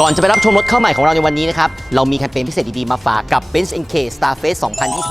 ก่อนจะไปรับชมรถเข้าใหม่ของเราในวันนี้นะครับ เรามีแคมเปญพิเศษดีๆมาฝากกับ Benz NK Starface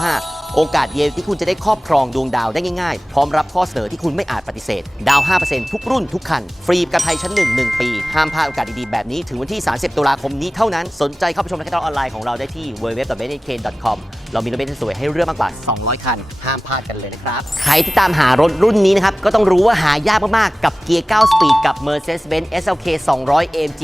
2025 โอกาสเดียวที่คุณจะได้ครอบครองดวงดาวได้ง่ายๆ พร้อมรับข้อเสนอที่คุณไม่อาจปฏิเสธ ดาว 5%ทุกรุ่นทุกคัน ฟรีประกันภัยชั้น 1 1 ปี ห้ามพลาดโอกาสดีๆ แบบนี้ ถึงวันที่ 30 ตุลาคมนี้เท่านั้น สนใจเข้าไปชมในแคตตาล็อกออนไลน์ของเราได้ที่ www.benzk.com เรามีรถเบนซ์สวยให้เลือกมากกว่า 200 คัน ห้ามพลาดกันเลยนะครับ ใครที่ตามหารถรุ่นนี้นะครับ ก็ต้องรู้ว่าหายากมาก ๆ กับเกียร์ 9 สปีดกับ Mercedes-Benz SLK 200 AMG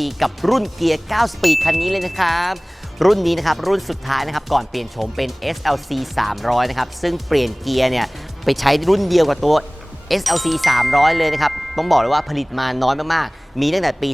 กับรุ่นเกียร์ 9 สปีดคันนี้เลยนะครับรุ่นนี้นะครับ รุ่นสุดท้ายนะครับ ก่อนเปลี่ยนโฉมเป็น SLC 300 นะครับ ซึ่งเปลี่ยนเกียร์เนี่ย ไปใช้รุ่นเดียวกับตัว SLC 300 เลยนะครับ ต้องบอกเลยว่าผลิตมาน้อยมาก ๆ มีตั้งแต่ปี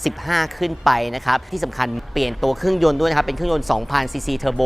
2015 ขึ้นไปนะครับที่สำคัญเปลี่ยนตัวเครื่องยนต์ด้วยนะครับ เป็นเครื่องยนต์2,000 ซีซีเทอร์โบ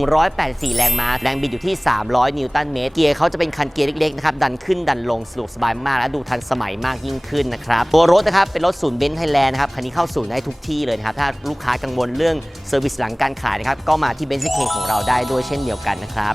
184 แรงม้า แรงบิดอยู่ที่ 300 นิวตันเมตร เกียร์เขาจะเป็นคันเกียร์เล็กๆนะครับ ดันขึ้นดันลงสะดวกสบายมาก และดูทันสมัยมากยิ่งขึ้นนะครับ ตัวรถนะครับ เป็นรถศูนย์เบนซ์ไทยแลนด์นะครับ คันนี้เข้าศูนย์ได้ทุกที่เลยนะครับ ถ้าลูกค้ากังวลเรื่องเซอร์วิสหลังการขายนะครับ ก็มาที่เบนซ์เคของเราได้ด้วยเช่นเดียวกันนะครับ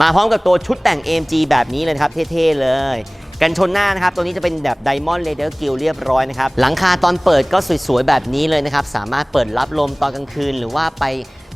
มาพร้อมกับตัวชุดแต่ง AMG แบบนี้เลยครับเท่ๆเลย กันชนหน้านะครับ ตัวนี้จะเป็นแบบ Diamond Leather Grill เรียบร้อยนะครับ หลังคาตอนเปิดก็สวยๆ แบบนี้เลยนะครับ สามารถเปิดรับลมตอนกลางคืน หรือว่าไป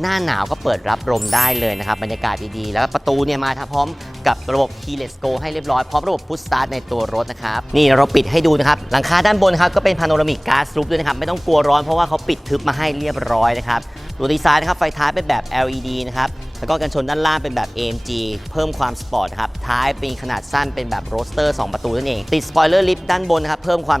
หน้าหนาวก็เปิดรับลมได้เลยนะครับ บรรยากาศดีๆ แล้วประตูเนี่ยมาพร้อมกับระบบ Keyless Go ให้เรียบร้อย พร้อมระบบ Push Start ในตัวรถนะครับ นี่เราปิดให้ดูนะครับ หลังคาด้านบนครับก็เป็น Panoramic Glass Roof ด้วยนะครับ ไม่ต้องกลัวร้อนเพราะว่าเขาปิดทึบมาให้เรียบร้อยนะครับตัวดีไซน์นะครับไฟท้ายเป็นแบบ LED นะครับแล้วก็กันชนด้านล่างเป็นแบบ AMG เพิ่มความสปอร์ตนะครับ ท้ายเป็นขนาดสั้นเป็นแบบโรสเตอร์ 2 ประตูนั่นเอง ติดสปอยเลอร์ลิฟต์ด้านบนนะครับ เพิ่มความ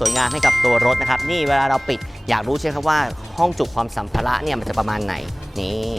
สวยงามให้กับตัวรถนะครับ นี่เวลาเราปิดอยากรู้ใช่ไหมครับว่าห้องจุความสัมภาระเนี่ยมันจะประมาณไหน นี่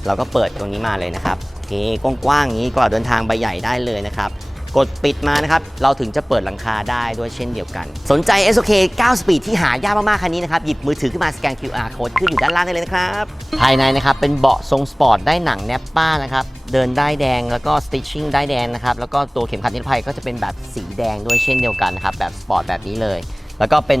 เราก็เปิดตรงนี้มาเลยนะครับนี่กว้างๆอย่างนี้ก็เดินทางใบใหญ่ได้เลยนะครับ กดปิดมานะครับ เราถึงจะเปิดหลังคาได้ด้วยเช่นเดียวกัน สนใจ SOK 9 Speed ที่หายากมาก ๆ คันนี้นะครับ หยิบมือถือขึ้นมาสแกน QR code ขึ้นอยู่ด้านล่างได้เลยนะครับ ภายในนะครับ เป็นเบาะทรงสปอร์ตได้หนังแนปป้านะครับ เดินได้แดงแล้วก็สติชชิ่งได้แดงนะครับ แล้วก็ตัวเข็มขัดนิรภัยก็จะเป็นแบบสีแดงด้วยเช่นเดียวกันนะครับแบบสปอร์ตแบบนี้เลย แล้วก็เป็น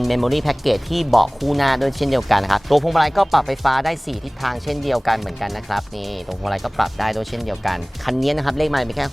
เมมโมรี่แพ็กเกจที่เบาะคู่หน้าด้วยเช่นเดียวกันนะครับตัวพวงมาลัยก็ปรับไฟฟ้าได้ 4 ทิศทางเช่นเดียวกันเหมือนกันนะครับนี่ตัวพวงมาลัยก็ปรับได้ด้วยเช่นเดียวกัน คันนี้นะครับเลขมล์เป็นแค่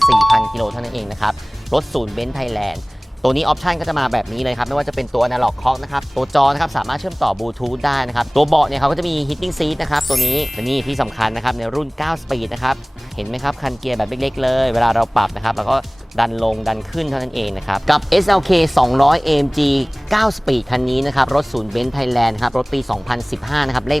64,000 กิโลเท่านั้นเองนะครับรถศูนย์เบนซ์ไทยแลนด์ตัวนี้ออปชันก็จะมาแบบนี้เลยครับ ไม่ว่าจะเป็นตัว Analog Clock นะครับ ตัวจอนะครับ สามารถเชื่อมต่อบลูทูธได้นะครับ ตัวเบาะเนี่ยเขาก็จะมี Heating Seat นะครับ ตัวนี้และนี่ที่สำคัญนะครับ ในรุ่น9 Speed นะครับ เห็นไหมครับ คันเกียร์แบบเล็กๆเลย เวลาเราปรับนะครับแล้วก็ ดันลงดันขึ้นเท่านั้นเองนะครับ กับ SLK 200 AMG 9 Speed คันนี้นะครับ รถศูนย์เบนซ์ไทยแลนด์ครับ รถปี 2015 นะครับ เลข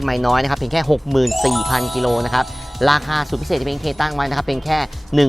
ไม่น้อยนะครับ เพียงแค่ 64,000 กิโลนะครับ ราคาสุดพิเศษที่เป็นเคตั้งไว้นะครับ เป็นแค่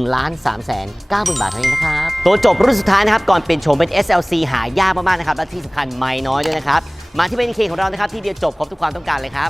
1ล้าน3แสน9หมื่นบาทเท่านั้นนะครับ ตัวจบรุ่นสุดท้ายนะครับ ก่อนเปลี่ยนโฉมเป็น SLC หายากมากๆนะครับ และที่สำคัญไม่น้อยด้วยนะครับ มาที่เป็นเคของเรานะครับที่เดียวจบครบทุกความต้องการเลยครับ